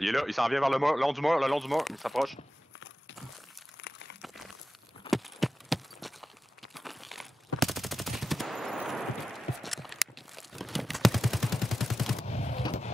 Il est là, il s'en vient vers le mur, long du mur, le long du mur, il s'approche.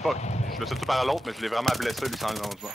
Fuck, je le suis tout par l'autre, mais je l'ai vraiment blessé, lui, sans le long du mur.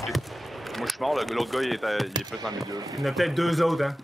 Ok. Moi, je suis mort, l'autre gars, il est, plus dans le milieu. Il y en a peut-être deux autres, hein.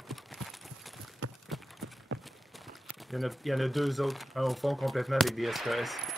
Il y, en a, a deux autres. Un au fond complètement avec des SKS.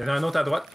Il y en a un autre à droite.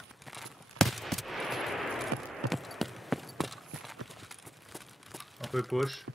On peut push.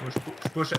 Moi, je, pu- je push.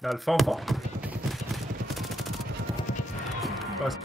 Dans le fond, fond. Passe.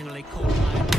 Finally caught. my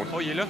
Oh, il est là.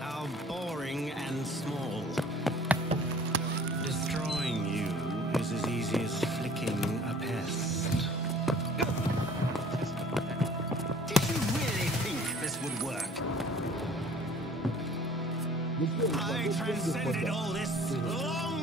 How boring and small. Destroying you is as easy as flicking a pest. Did you really think this would work? I transcended all this long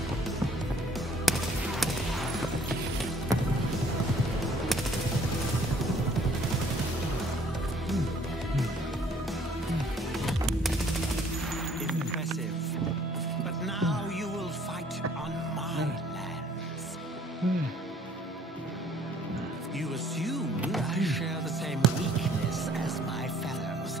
I share the same weakness as my fellows.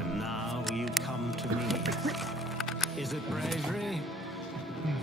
And now you come to me. Is it bravery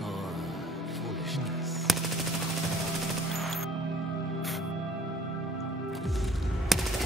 or foolishness?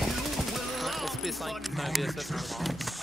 You will allow this like, response.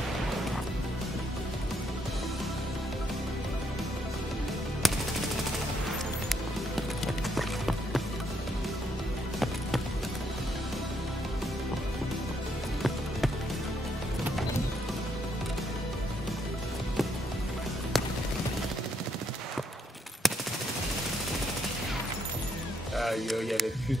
Aïe, il y avait plus de.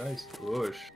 Nice push.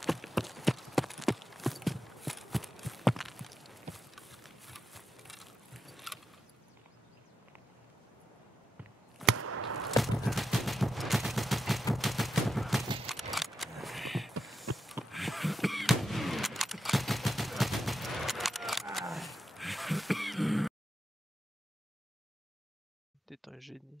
T'es un génie.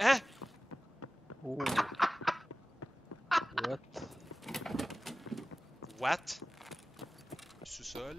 Hein? Oh. What? What? Sous-sol.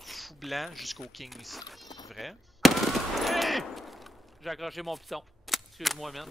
Fou blanc jusqu'au Kings. Vrai? J'ai accroché mon piton. Excuse-moi, man.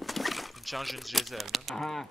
Une change d'une Giselle, man.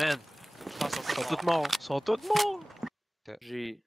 Man, Je pense sont tous morts. Ils sont tous morts. J'ai.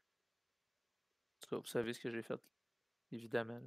En tout cas, vous savez ce que j'ai fait. Évidemment.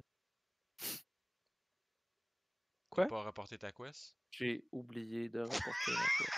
Quoi? pas rapporter ta quest. J'ai oublié de reporter ma.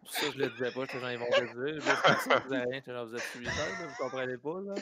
Pour ça, je le disais pas, j'étais genre, ils vont le dire. Là, je que avez rien, genre, vous êtes suicidaire, là, vous comprenez pas, là.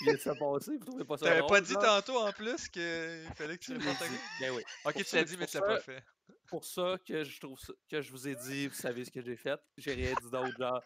Il vient de se passer, vous trouvez pas ça T'avais pas dit là? tantôt en plus qu'il fallait que tu dit. quest? Ben oui. Ok, Pour tu ça- l'as dit, mais tu l'as pas ça- fait. pour ça que je trouve ça- que je vous ai dit, vous savez ce que j'ai fait. J'ai rien dit d'autre, genre.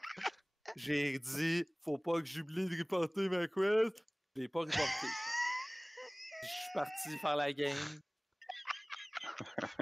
J'ai dit, faut pas que j'oublie de reporter ma quest. Je l'ai pas reporté. Je suis parti faire la game.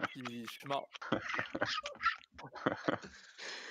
Puis je suis mort.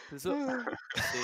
C'est ça. C'est.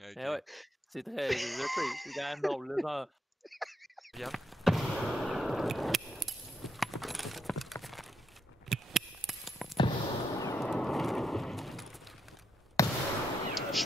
Eh ouais. C'est très. C'est quand même drôle, là. Bien.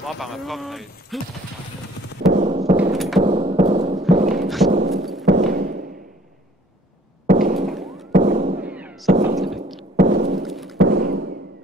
mort par propre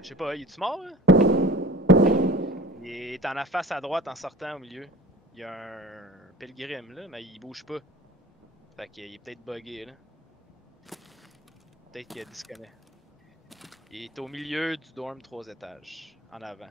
Je sais pas, il est-tu mort hein? Il est en la face à droite en sortant au milieu. Il y a un pilgrim là, mais il bouge pas. Fait qu'il est peut-être buggé là. Peut-être qu'il a disconnect. Il est au milieu du dorm 3 étages, en avant,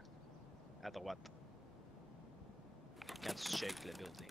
à droite. Quand tu shakes le building.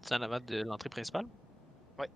C'est en avant de l'entrée principale? Ouais.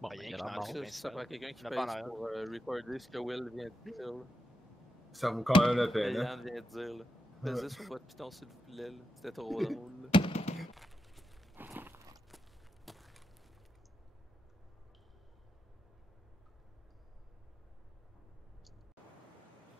Bon, Ah, ben, y a il a mort. marche. Ça, prend quelqu'un qui Il y en a pèse pas en arrière. pour euh, recorder ce que Will vient de dire. Là. Ça vaut quand même la Que peine. Hein? Vient de dire. Là. Sur votre piton s'il vous plaît. là. C'était trop drôle. là.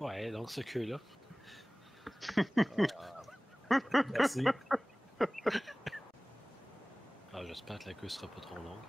Ouais, donc ce queue-là. Merci. Ah, j'espère que la queue sera pas trop longue.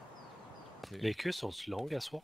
Les queues sont-tu longues à soir?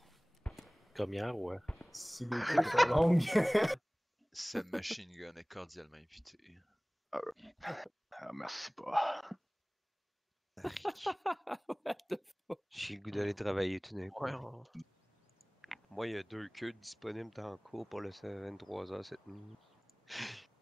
Comme hier, ouais. Si les queues sont longues. Cette machine gun est cordialement invitée. Ah, merci pas. What the fuck? J'ai le goût d'aller travailler tout d'un coup. Ouais, on- Moi, il y a deux queues disponibles dans le cours pour le 23h cette nuit.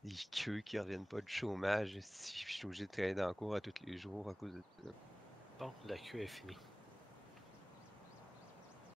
Des queues qui reviennent pas du chômage. Si je suis obligé de travailler dans le cours à tous les jours à cause de ça. Bon, la queue est finie.